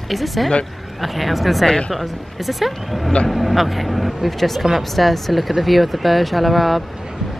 is this it? No. Okay, I was going to say, oh, yeah. I thought I was... Is this it? No. Okay. We've just come upstairs to look at the view of the Burj Al Arab.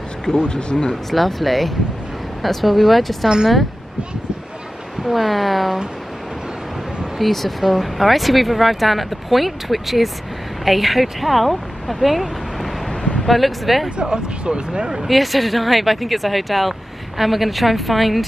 It's gorgeous, isn't it? It's lovely. That's where we were, just down there. Wow. Beautiful. Alright, so we've arrived down at the Pointe, which is a hotel, I think. By the looks of it. I just thought it was an area. Yeah, so did I, but I think it's a hotel. And we're going to try and find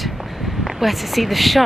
where to see the show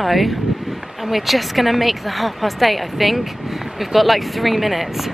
and we're just gonna make the half past eight I think we've got like three minutes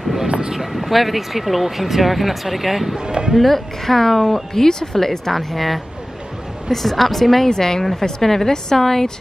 wherever these people are walking to I reckon that's where to go look how beautiful it is down here this is absolutely amazing And if I spin over this side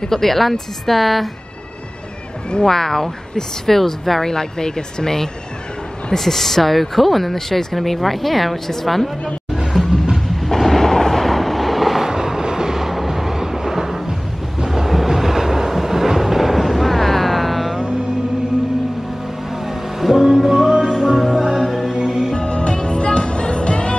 we've got the Atlantis there wow this feels very like Vegas to me. This is so cool and then the show's gonna be right here which is fun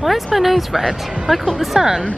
Why is my nose red? I caught the sun.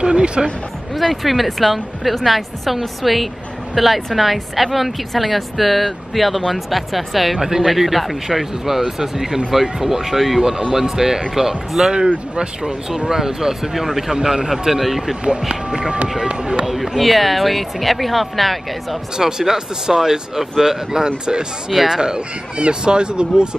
Don't think so. It was only three minutes long, but it was nice. The song was sweet. The lights were nice. Everyone keeps telling us the the other one's better, so I think we'll they do different that. shows as well. It says that you can vote for what show you want on Wednesday at 8 o'clock. Loads of restaurants all around as well, so if you wanted to come down and have dinner, you could watch the couple shows while you're Yeah, we're eating. Every half an hour it goes off. So obviously that's the size of the Atlantis yeah. hotel. And the size of the water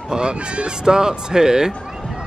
parks, it starts here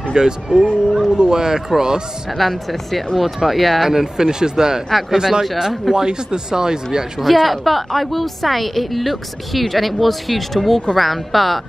it goes all the way across. Atlantis, yeah, water yeah. And then finishes there. Aquaventure. It's like twice the size of the actual hotel. Yeah, but I will say it looks huge and it was huge to walk around, but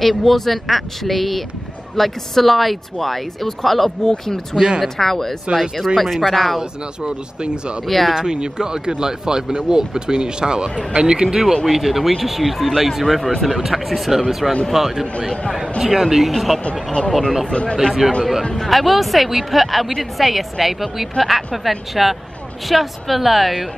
it wasn't actually like slides wise, it was quite a lot of walking between yeah. the towers. So like it was quite spread towers, out. And that's where all those things are. But yeah. in between you've got a good like five minute walk between each tower. And you can do what we did and we just used the lazy river as a little taxi service around the park, didn't we? Which you can do, you can just hop up, hop on and off the lazy river but I will say we put and we didn't say yesterday, but we put Aquaventure just below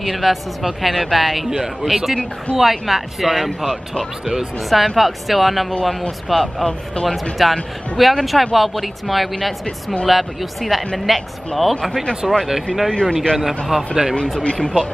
Universal's Volcano Bay. Yeah. It didn't quite match Siam it. Siam Park top still, isn't it? Siam Park's still our number one water park of the ones we've done. We are going to try Wild Wadi tomorrow. We know it's a bit smaller, but you'll see that in the next vlog. I think that's alright though. If you know you're only going there for half a day, it means that we can pop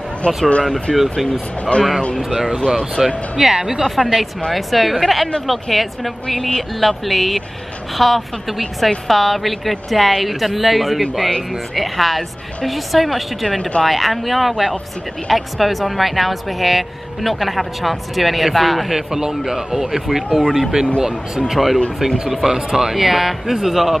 potter around a few of the things around mm. there as well. So yeah, we've got a fun day tomorrow. So yeah. we're gonna end the vlog here. It's been a really lovely half of the week so far. Really good day. We've it's done loads of good by, things. It? it? has. There's just so much to do in Dubai, and we are aware, obviously, that the expo is on right now as we're here. We're not going to have a chance to do any if of that. If we were here for longer, or if we'd already been once and tried all the things for the first time. Yeah. But this is our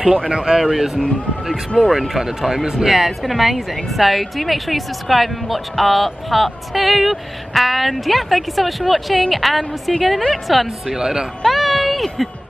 plotting out areas and exploring kind of time, isn't it? Yeah, it's been amazing. So do make sure you subscribe and watch our part two. And yeah, thank you so much for watching and we'll see you again in the next one. See you later. Bye.